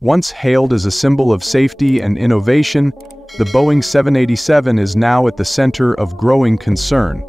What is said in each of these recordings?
Once hailed as a symbol of safety and innovation, the Boeing 787 is now at the center of growing concern.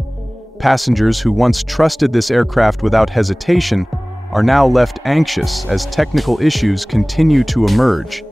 Passengers who once trusted this aircraft without hesitation are now left anxious as technical issues continue to emerge,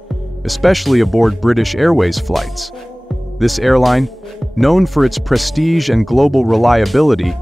especially aboard British Airways flights. This airline, known for its prestige and global reliability,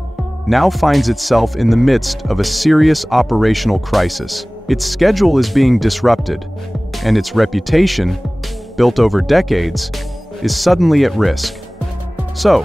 now finds itself in the midst of a serious operational crisis. Its schedule is being disrupted, and its reputation, built over decades, is suddenly at risk. So,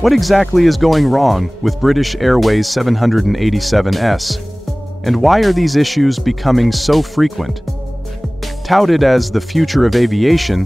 what exactly is going wrong with British Airways 787S? And why are these issues becoming so frequent? Touted as the future of aviation,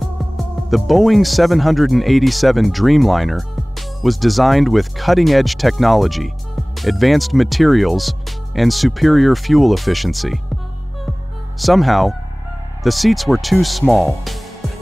the Boeing 787 Dreamliner was designed with cutting-edge technology, advanced materials, and superior fuel efficiency. Somehow, the seats were too small.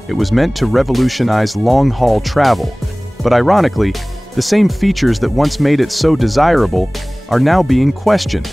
It was meant to revolutionize long-haul travel, but ironically, the same features that once made it so desirable are now being questioned.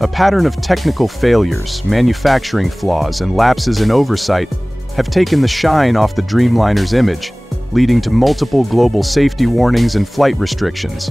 A pattern of technical failures, manufacturing flaws, and lapses in oversight have taken the shine off the Dreamliner's image, leading to multiple global safety warnings and flight restrictions.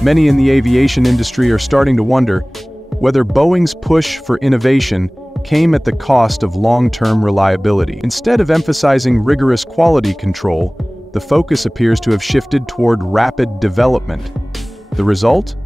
Many in the aviation industry are starting to wonder whether Boeing's push for innovation came at the cost of long-term reliability. Instead of emphasizing rigorous quality control, the focus appears to have shifted toward rapid development. The result?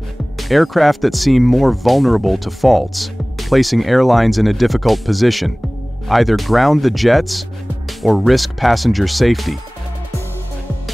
Aircraft that seem more vulnerable to faults, placing airlines in a difficult position. Either ground the jets or risk passenger safety.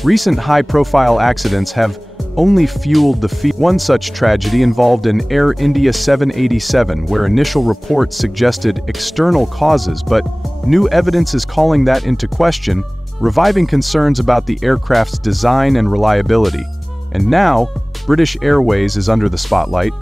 Recent high-profile accidents have only fueled the fear. One such tragedy involved an Air India 787 where initial reports suggested external causes but new evidence is calling that into question, reviving concerns about the aircraft's design and reliability. And now, British Airways is under the spotlight.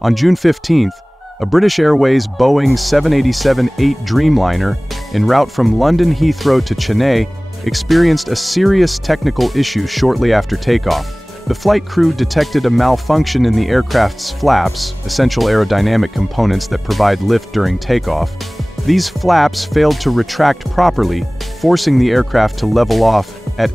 On June 15th, a British Airways Boeing 787-8 Dreamliner, en route from London Heathrow to Chennai, experienced a serious technical issue shortly after takeoff. The flight crew detected a malfunction in the aircraft's flaps, essential aerodynamic components that provide lift during takeoff. These flaps failed to retract properly, forcing the aircraft to level off at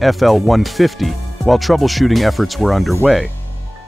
FL 150 while troubleshooting efforts were underway.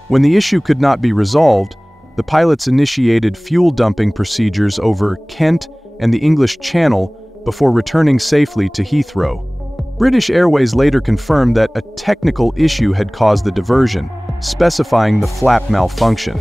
When the issue could not be resolved, the pilots initiated fuel dumping procedures over Kent and the English Channel before returning safely to Heathrow. British Airways later confirmed that a technical issue had caused the diversion, specifying the flap malfunction.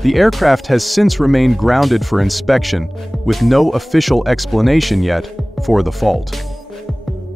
The aircraft has since remained grounded for inspection, with no official explanation yet for the fault.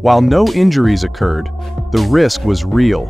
While no injuries occurred, the risk was real.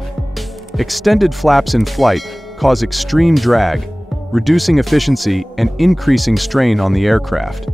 Extended flaps in flight cause extreme drag, reducing efficiency and increasing strain on the aircraft,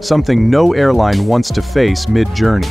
something no airline wants to face mid-journey.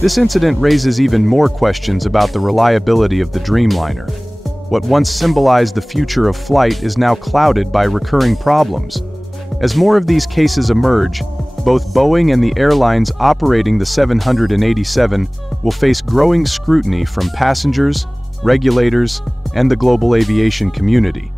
This incident raises even more questions about the reliability of the Dreamliner. What once symbolized the future of flight is now clouded by recurring problems. As more of these cases emerge, both Boeing and the airlines operating the 787 will face growing scrutiny from passengers, regulators, and the global aviation community.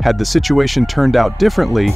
Had the situation turned out differently,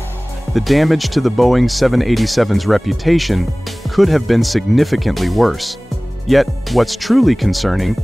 the damage to the Boeing 787's reputation could have been significantly worse. Yet, what's truly concerning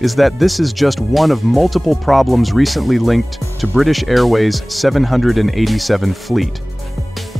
is that this is just one of multiple problems recently linked to British Airways' 787 fleet.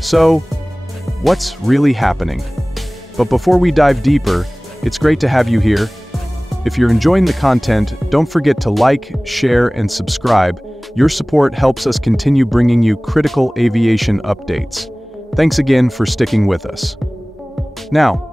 So, what's really happening? But before we dive deeper, it's great to have you here. If you're enjoying the content, don't forget to like, share, and subscribe. Your support helps us continue bringing you critical aviation updates. Thanks again for sticking with us. Now,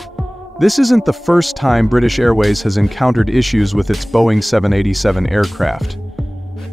this isn't the first time British Airways has encountered issues with its Boeing 787 aircraft.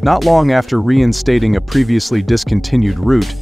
Not long after reinstating a previously discontinued route,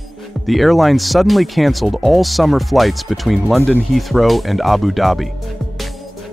the airline suddenly cancelled all summer flights between London Heathrow and Abu Dhabi.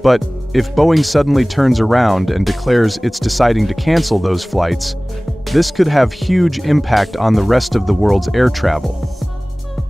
But if Boeing suddenly turns around and declares it's deciding to cancel those flights, this could have huge impact on the rest of the world's air travel.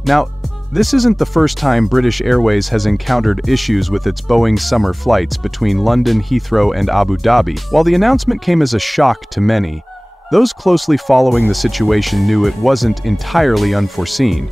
Now, this isn't the first time British Airways has encountered issues with its Boeing summer flights between London Heathrow and Abu Dhabi. While the announcement came as a shock to many, those closely following the situation knew it wasn't entirely unforeseen.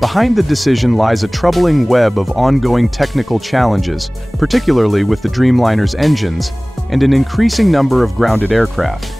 Behind the decision lies a troubling web of ongoing technical challenges, particularly with the Dreamliner's engines, and an increasing number of grounded aircraft.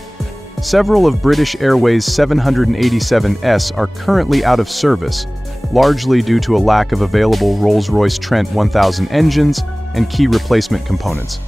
Several of British Airways 787S are currently out of service, largely due to a lack of available Rolls-Royce Trent 1000 engines and key replacement components.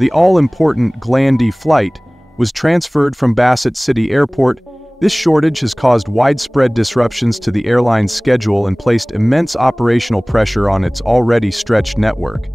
The all-important Glandy flight was transferred from Bassett City Airport. This shortage has caused widespread disruptions to the airline's schedule and placed immense operational pressure on its already stretched network.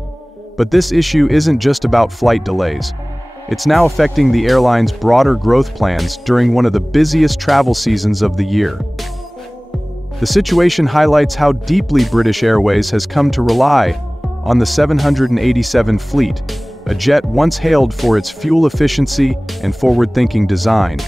But this issue isn't just about flight delays. It's now affecting the airline's broader growth plans during one of the busiest travel seasons of the year. The situation highlights how deeply British Airways has come to rely on the 787 fleet, a jet once hailed for its fuel efficiency and forward-thinking design.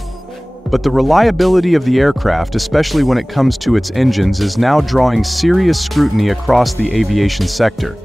But the reliability of the aircraft, especially when it comes to its engines, is now drawing serious scrutiny across the aviation sector.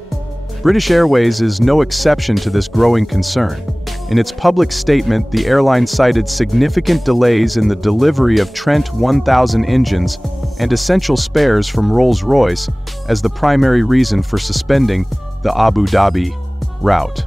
British Airways is no exception to this growing concern. In its public statement, the airline cited significant delays in the delivery of Trent 1000 engines and essential spares from Rolls-Royce as the primary reason for suspending the Abu Dhabi route.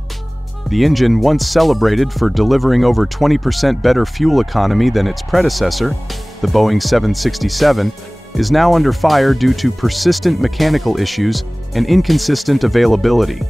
The engine, once celebrated for delivering over 20% better fuel economy than its predecessor, the Boeing 767, is now under fire due to persistent mechanical issues and inconsistent availability.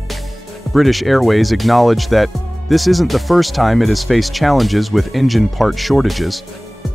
British Airways acknowledged that this isn't the first time it has faced challenges with engine part shortages.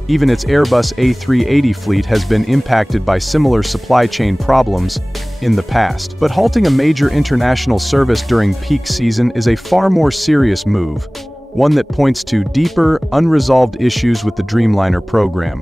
Even its Airbus A380 fleet has been impacted by similar supply chain problems in the past. But halting a major international service during peak season is a far more serious move, one that points to deeper, unresolved issues with the Dreamliner program.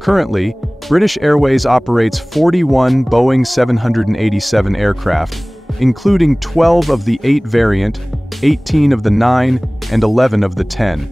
Currently, British Airways operates 41 Boeing 787 aircraft, including 12 of the 8 variant 18 of the 9, and 11 of the 10.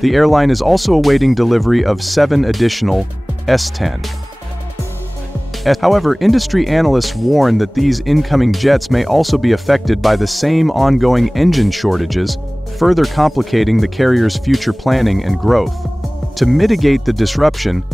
The airline is also awaiting delivery of 7 additional S-10. However, industry analysts warn that these incoming jets may also be affected by the same ongoing engine shortages, further complicating the carrier's future planning and growth. To mitigate the disruption,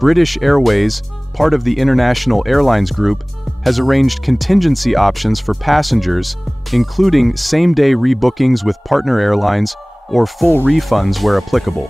British Airways, part of the International Airlines Group, has arranged contingency options for passengers including same-day rebookings with partner airlines or full refunds where applicable.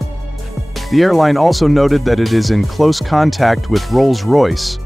The airline also noted that it is in close contact with Rolls-Royce,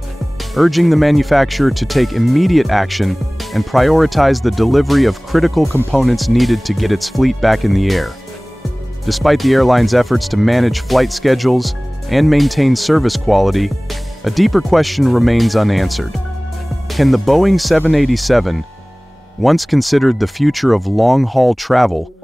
urging the manufacturer to take immediate action and prioritize the delivery of critical components needed to get its fleet back in the air. Despite the airline's efforts to manage flight schedules and maintain service quality, a deeper question remains unanswered. Can the Boeing 787 once considered the future of long-haul travel,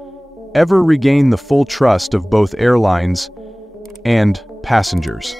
ever regain the full trust of both airlines and passengers.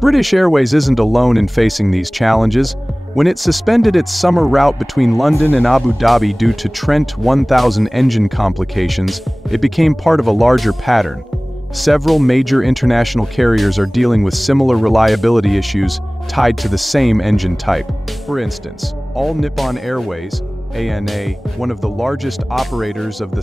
British Airways isn't alone in facing these challenges. When it suspended its summer route between London and Abu Dhabi due to Trent 1000 engine complications, it became part of a larger pattern. Several major international carriers are dealing with similar reliability issues tied to the same engine type. For instance, All Nippon Airways, ANA, one of the largest operators of the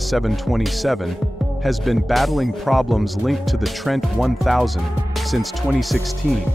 727, has been battling problems linked to the Trent 1000 since 2016.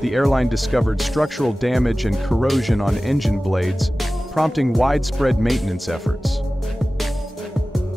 The airline discovered structural damage and corrosion on engine blades, prompting widespread maintenance efforts.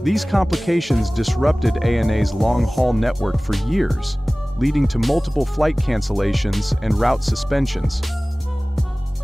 These complications disrupted ANA's long-haul network for years, leading to multiple flight cancellations and route suspensions.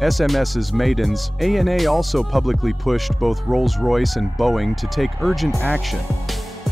SMS's maidens, ANA also publicly pushed both Rolls-Royce and Boeing to take urgent action,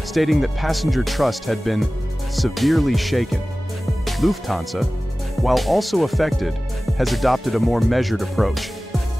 stating that passenger trust had been severely shaken. Lufthansa, while also affected, has adopted a more measured approach.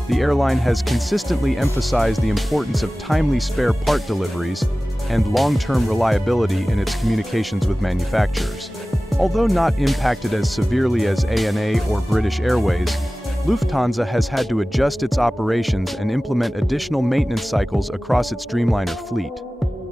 The airline has consistently emphasized the importance of timely spare part deliveries and long-term reliability in its communications with manufacturers. Although not impacted as severely as ANA or British Airways, Lufthansa has had to adjust its operations and implement additional maintenance cycles across its Dreamliner fleet.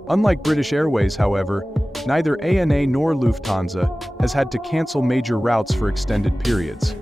Unlike British Airways, however, neither ANA nor Lufthansa has had to cancel major routes for extended periods.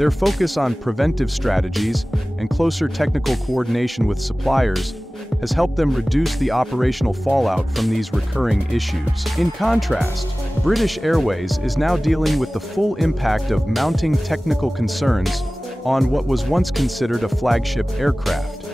Their focus on preventive strategies and closer technical coordination with suppliers has helped them reduce the operational fallout from these recurring issues. In contrast, British Airways is now dealing with the full impact of mounting technical concerns on what was once considered a flagship aircraft,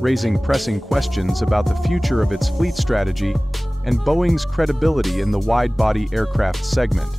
raising pressing questions about the future of its fleet strategy and Boeing's credibility in the wide-body aircraft segment.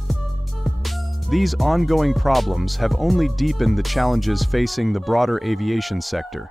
These ongoing problems have only deepened the challenges facing the broader aviation sector,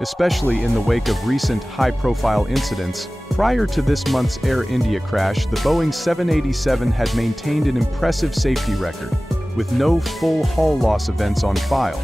especially in the wake of recent high-profile incidents. Prior to this month's Air India crash, the Boeing 787 had maintained an impressive safety record, with no full hull loss events on file.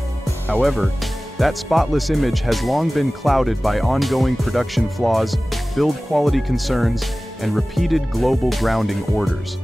However, that spotless image has long been clouded by ongoing production flaws, build quality concerns, and repeated global grounding orders.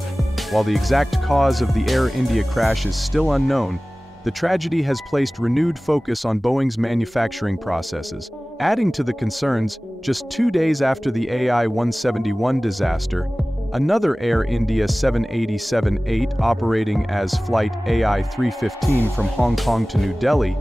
While the exact cause of the Air India crash is still unknown, the tragedy has placed renewed focus on Boeing's manufacturing processes. Adding to the concerns, just two days after the AI-171 disaster, another Air India 787-8 operating as Flight AI-315 from Hong Kong to New Delhi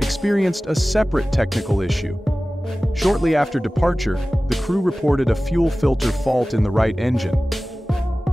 experienced a separate technical issue. Shortly after departure, the crew reported a fuel filter fault in the right engine,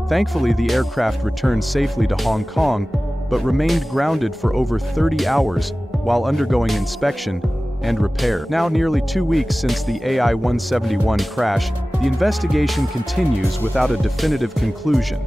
Thankfully, the aircraft returned safely to Hong Kong, but remained grounded for over 30 hours while undergoing inspection and repair. Now nearly two weeks since the AI-171 crash, the investigation continues without a definitive conclusion.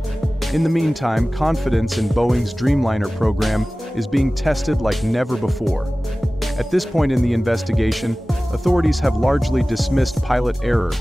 In the meantime, confidence in Boeing's Dreamliner program is being tested like never before. At this point in the investigation, authorities have largely dismissed pilot error,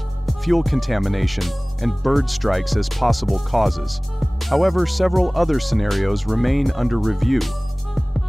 fuel contamination, and bird strikes as possible causes. However, several other scenarios remain under review.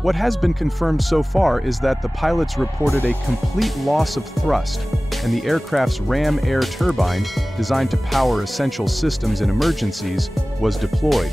What has been confirmed so far is that the pilots reported a complete loss of thrust, and the aircraft's ram air turbine, designed to power essential systems in emergencies, was deployed,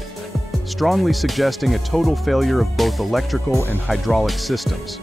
strongly suggesting a total failure of both electrical and hydraulic systems.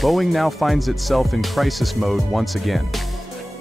Boeing now finds itself in crisis mode once again.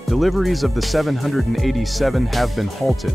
Deliveries of the 787 have been halted,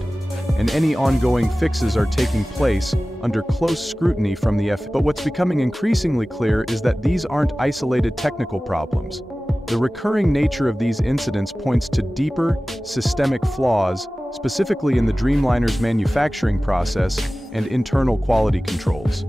and any ongoing fixes are taking place under close scrutiny from the F. But what's becoming increasingly clear is that these aren't isolated technical problems. The recurring nature of these incidents points to deeper, systemic flaws, specifically in the Dreamliner's manufacturing process and internal quality controls.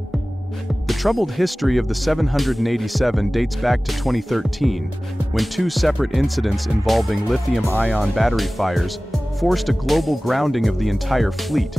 The troubled history of the 787 dates back to 2013, when two separate incidents involving lithium-ion battery fires forced a global grounding of the entire fleet.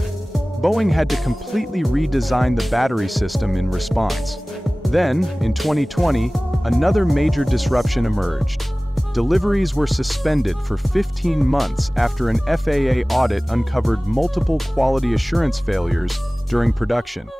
Boeing had to completely redesign the battery system in response. Then, in 2020, another major disruption emerged. Deliveries were suspended for 15 months after an FAA audit uncovered multiple quality assurance failures during production.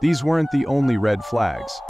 These weren't the only red flags.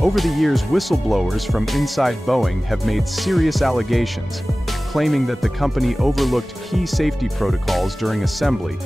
Over the years, whistleblowers from inside Boeing have made serious allegations, claiming that the company overlooked key safety protocols during assembly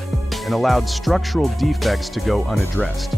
and allowed structural defects to go unaddressed.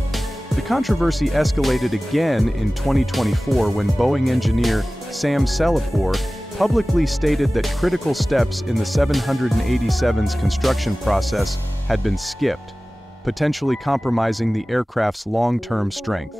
The controversy escalated again in 2024 when Boeing engineer Sam Salehpour publicly stated that critical steps in the 787's construction process had been skipped, potentially compromising the aircraft's long-term strength.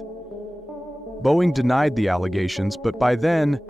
Boeing denied the allegations, but by then,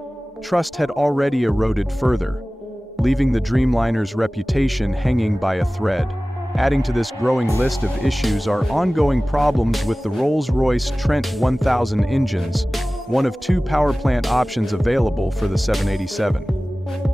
trust had already eroded further, leaving the Dreamliner's reputation hanging by a thread. Adding to this growing list of issues are ongoing problems with the Rolls-Royce Trent 1000 engines, one of two power plant options available for the 787.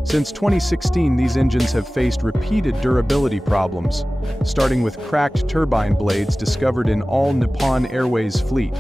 Since 2016 these engines have faced repeated durability problems, starting with cracked turbine blades discovered in all Nippon Airways fleet.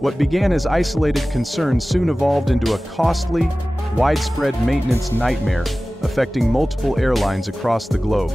What began as isolated concerns soon evolved into a costly, widespread maintenance nightmare affecting multiple airlines across the globe.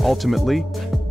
Ultimately,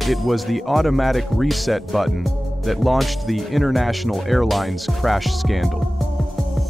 it was the automatic reset button that launched the International Airlines crash scandal.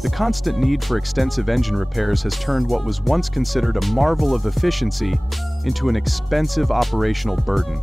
The constant need for extensive engine repairs has turned what was once considered a marvel of efficiency into an expensive operational burden.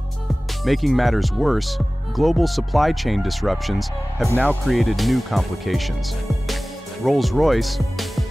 Making matters worse, global supply chain disruptions have now created new complications. Rolls-Royce,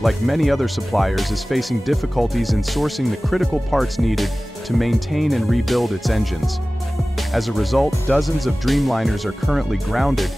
like many other suppliers, is facing difficulties in sourcing the critical parts needed to maintain and rebuild its engines. As a result, dozens of Dreamliners are currently grounded,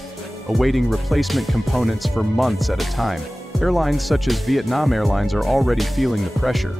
awaiting replacement components for months at a time. Airlines such as Vietnam Airlines are already feeling the pressure.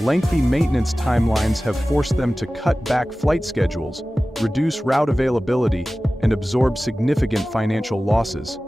Lengthy maintenance timelines have forced them to cut back flight schedules, reduce route availability, and absorb significant financial losses.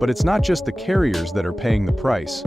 But it's not just the carriers that are paying the price.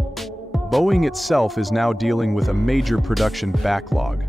Boeing itself is now dealing with a major production backlog.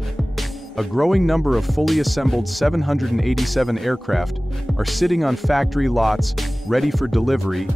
A growing number of fully assembled 787 aircraft are sitting on factory lots, ready for delivery,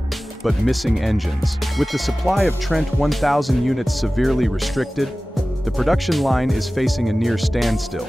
but missing engines. With the supply of Trent 1000 units severely restricted, the production line is facing a near standstill.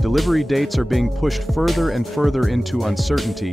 Delivery dates are being pushed further and further into uncertainty,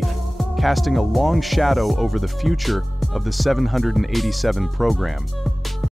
casting a long shadow over the future of the 787 program.